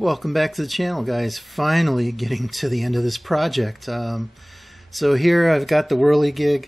Welcome back to the channel guys. Finally getting to the end of this project. Um, so here I've got the Whirligig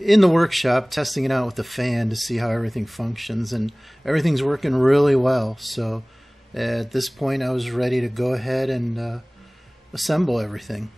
in the workshop testing it out with the fan to see how everything functions and everything's working really well. So at this point I was ready to go ahead and uh, assemble everything.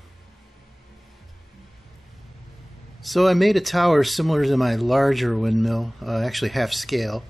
So I made a tower similar to my larger windmill, uh, actually half scale,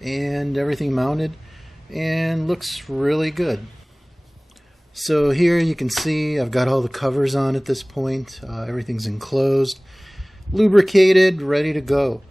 and everything mounted and looks really good. So here you can see I've got all the covers on at this point. Uh, everything's enclosed, lubricated, ready to go.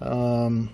Um,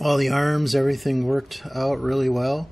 all the arms, everything worked out really well.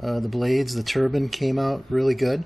Uh, the blades, the turbine came out really good.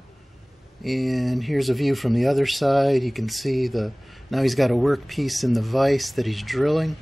And here's a view from the other side. You can see the now he's got a workpiece in the vise that he's drilling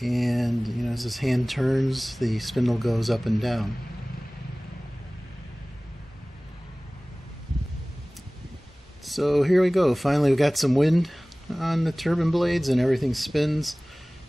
and you know as his hand turns the spindle goes up and down. So here we go. Finally we got some wind on the turbine blades and everything spins.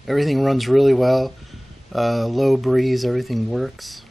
Everything runs really well. Uh, low breeze everything works.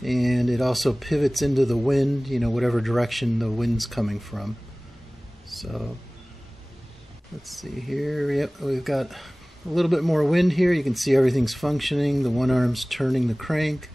And it also pivots into the wind you know whatever direction the wind's coming from. So let's see here. Yep we've got a little bit more wind here. You can see everything's functioning. The one arm's turning the crank.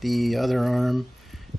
The other arm,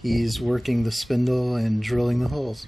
he's working the spindle and drilling the holes.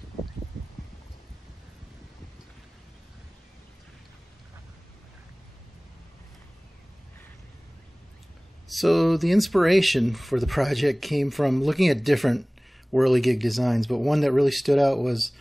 So the inspiration for the project came from looking at different whirligig designs, but one that really stood out was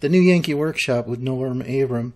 the new Yankee Workshop with Norm Abram.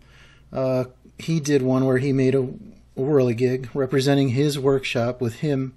Uh, he did one where he made a whirligig representing his workshop with him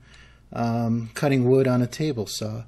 um, cutting wood on a table saw.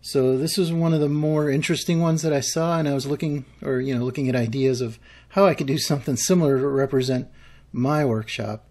So this was one of the more interesting ones that I saw, and I was looking, or you know, looking at ideas of how I could do something similar to represent my workshop.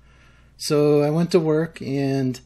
So I went to work and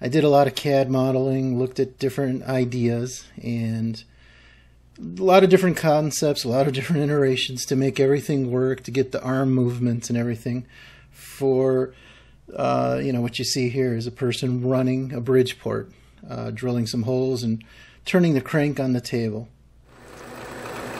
I did a lot of CAD modeling, looked at different ideas, and a lot of different concepts, a lot of different iterations to make everything work, to get the arm movements and everything for uh, you know what you see here is a person running a Bridgeport, uh, drilling some holes and turning the crank on the table.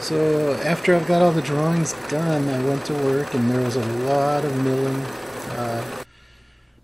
So after I've got all the drawings done, I went to work and there was a lot of milling, uh,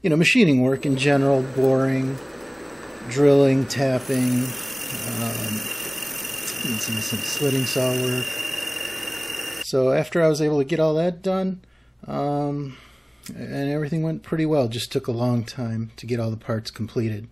you know, machining work in general, boring, drilling, tapping, um, some, some slitting saw work. So after I was able to get all that done, um, and everything went pretty well. Just took a long time to get all the parts completed.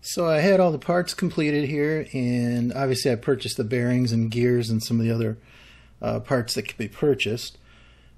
So I had all the parts completed here, and obviously I purchased the bearings and gears and some of the other uh, parts that could be purchased,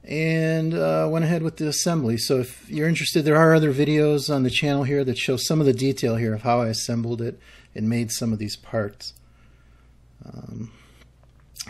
and uh, went ahead with the assembly. So if you're interested, there are other videos on the channel here that show some of the detail here of how I assembled it and made some of these parts. Um,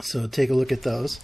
so take a look at those.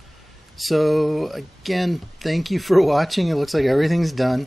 So again, thank you for watching. It looks like everything's done.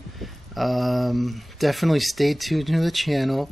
Um, definitely stay tuned to the channel.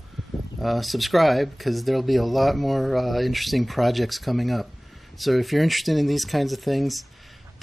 Uh, subscribe because there'll be a lot more uh, interesting projects coming up. So if you're interested in these kinds of things,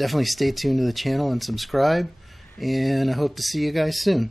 definitely stay tuned to the channel and subscribe. And I hope to see you guys soon.